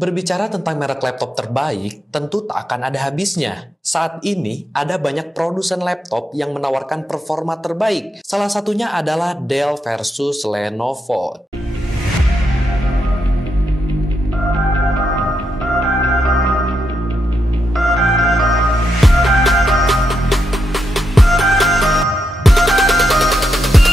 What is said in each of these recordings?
Berbicara tentang merek laptop terbaik, tentu tak akan ada habisnya. Saat ini, ada banyak produsen laptop yang menawarkan performa terbaik. Salah satunya adalah Dell versus Lenovo.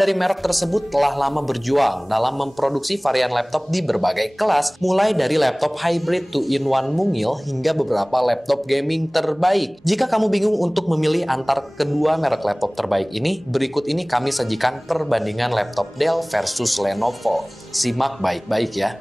Dari merek tersebut telah lama berjuang dalam memproduksi varian laptop di berbagai kelas, mulai dari laptop hybrid to in one mungil hingga beberapa laptop gaming terbaik. Jika kamu bingung untuk memilih antar kedua merek laptop terbaik ini, berikut ini kami sajikan perbandingan laptop Dell versus Lenovo. Simak baik-baik ya.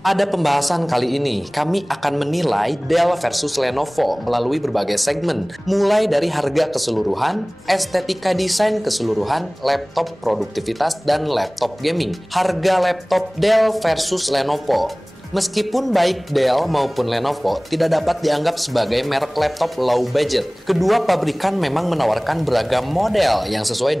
Ada pembahasan kali ini, kami akan menilai Dell versus Lenovo melalui berbagai segmen, mulai dari harga keseluruhan, estetika desain keseluruhan, laptop produktivitas, dan laptop gaming. Harga laptop Dell versus Lenovo Meskipun baik Dell maupun Lenovo tidak dapat dianggap sebagai merek laptop low budget, kedua pabrikan memang menawarkan beragam model yang sesuai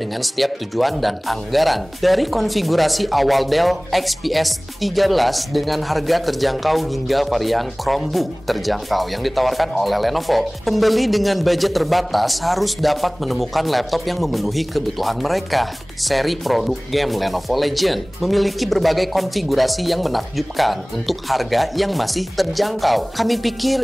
dengan setiap tujuan dan anggaran. Dari konfigurasi awal Dell XPS 13 dengan harga terjangkau hingga varian Chromebook terjangkau yang ditawarkan oleh Lenovo, pembeli dengan budget terbatas harus dapat menemukan laptop yang memenuhi kebutuhan mereka. Seri produk game Lenovo Legend memiliki berbagai konfigurasi yang menakjubkan untuk untuk harga yang masih terjangkau. Kami pikir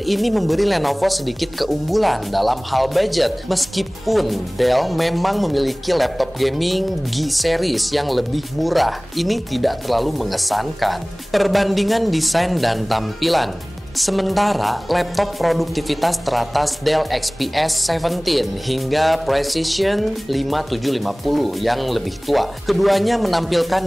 ini memberi Lenovo sedikit keunggulan dalam hal budget, meskipun Dell memang memiliki laptop gaming G series yang lebih murah. Ini tidak terlalu mengesankan. Perbandingan desain dan tampilan Sementara laptop produktivitas teratas Dell XPS 17 hingga Precision 5750 yang lebih tua. Keduanya menampilkan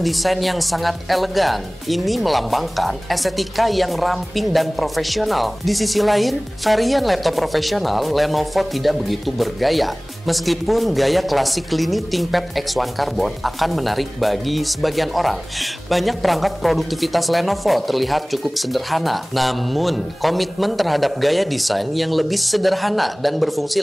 desain yang sangat elegan. Ini melambangkan estetika yang ramping dan profesional. Di sisi lain, varian laptop profesional Lenovo tidak begitu bergaya. Meskipun gaya klasik lini ThinkPad X1 Carbon akan menarik bagi sebagian orang, banyak perangkat produktivitas Lenovo terlihat cukup sederhana. Namun, komitmen terhadap gaya desain yang lebih sederhana dan berfungsi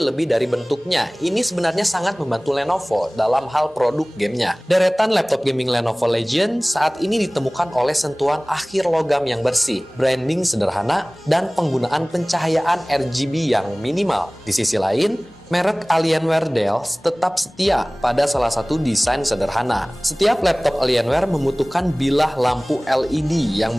lebih dari bentuknya. Ini sebenarnya sangat membantu Lenovo dalam hal produk gamenya. Deretan laptop gaming Lenovo Legend saat ini ditemukan oleh sentuhan akhir logam yang bersih, branding sederhana, dan penggunaan pencahayaan RGB yang minimal. Di sisi lain, Merek Alienware Dell tetap setia pada salah satu desain sederhana. Setiap laptop Alienware membutuhkan bilah lampu LED yang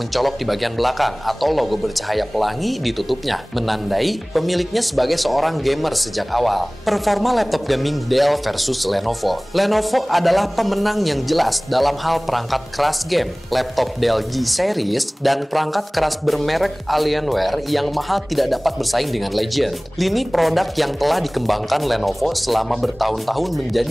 mencolok di bagian belakang atau logo bercahaya pelangi ditutupnya, menandai pemiliknya sebagai seorang gamer sejak awal. Performa laptop gaming Dell versus Lenovo. Lenovo adalah pemenang yang jelas dalam hal perangkat keras game. Laptop Dell G Series dan perangkat keras bermerek Alienware yang mahal tidak dapat bersaing dengan Legend. Lini produk yang telah dikembangkan dikembangkan Lenovo selama bertahun-tahun menjadi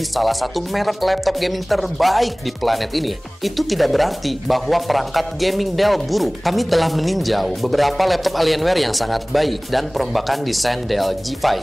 salah satu merek laptop gaming terbaik di planet ini. Itu tidak berarti bahwa perangkat gaming Dell buruk. Kami telah meninjau beberapa laptop Alienware yang sangat baik dan perombakan desain Dell G5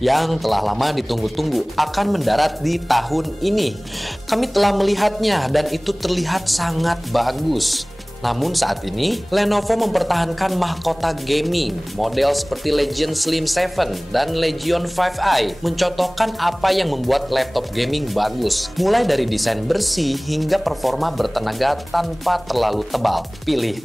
yang telah lama ditunggu-tunggu akan mendarat di tahun ini. Kami telah melihatnya dan itu terlihat sangat bagus. Namun saat ini, Lenovo mempertahankan mahkota gaming model seperti Legion Slim 7 dan Legion 5i mencontohkan apa yang membuat laptop gaming bagus. Mulai dari desain bersih hingga performa bertenaga tanpa terlalu tebal. Pilih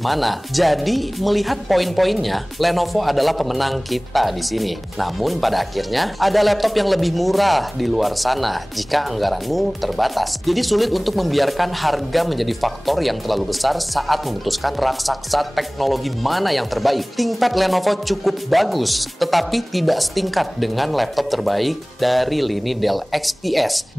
mana? Jadi, melihat poin-poinnya, Lenovo adalah pemenang kita di sini. Namun pada akhirnya, ada laptop yang lebih murah di luar sana jika anggaranmu terbatas. Jadi sulit untuk membiarkan harga menjadi faktor yang terlalu besar saat memutuskan raksasa teknologi mana yang terbaik. ThinkPad Lenovo cukup bagus, tetapi tidak setingkat dengan laptop terbaik dari lini Dell XPS.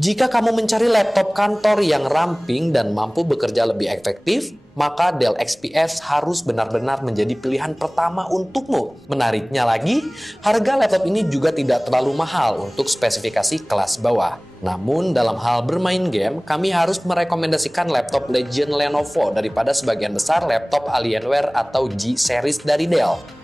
Jika kamu mencari laptop kantor yang ramping dan mampu bekerja lebih efektif, maka Dell XPS harus benar-benar menjadi pilihan pertama untukmu. Menariknya lagi, harga laptop ini juga tidak terlalu mahal untuk spesifikasi kelas bawah. Namun dalam hal bermain game, kami harus merekomendasikan laptop Legend Lenovo daripada sebagian besar laptop Alienware atau G series dari Dell.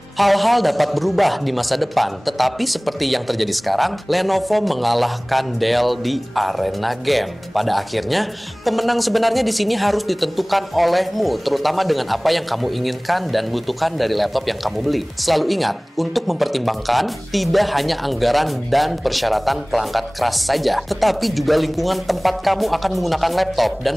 Hal-hal dapat berubah di masa depan, tetapi seperti yang terjadi sekarang, Lenovo mengalahkan Dell di arena game. Pada akhirnya, pemenang sebenarnya di sini harus ditentukan olehmu, terutama dengan apa yang kamu inginkan dan butuhkan dari laptop yang kamu beli. Selalu ingat, untuk mempertimbangkan tidak hanya anggaran dan persyaratan perangkat keras saja, tetapi juga lingkungan tempat kamu akan menggunakan laptop dan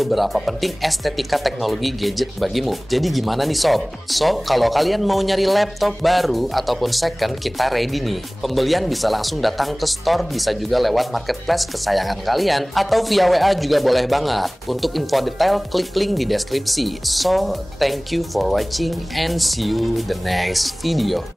beberapa penting estetika teknologi gadget bagimu. Jadi gimana nih sob? So, kalau kalian mau nyari laptop baru ataupun second, kita ready nih. Pembelian bisa langsung datang ke store, bisa juga lewat marketplace kesayangan kalian, atau via WA juga boleh banget. Untuk info detail, klik link di deskripsi. So, thank you for watching and see you the next video.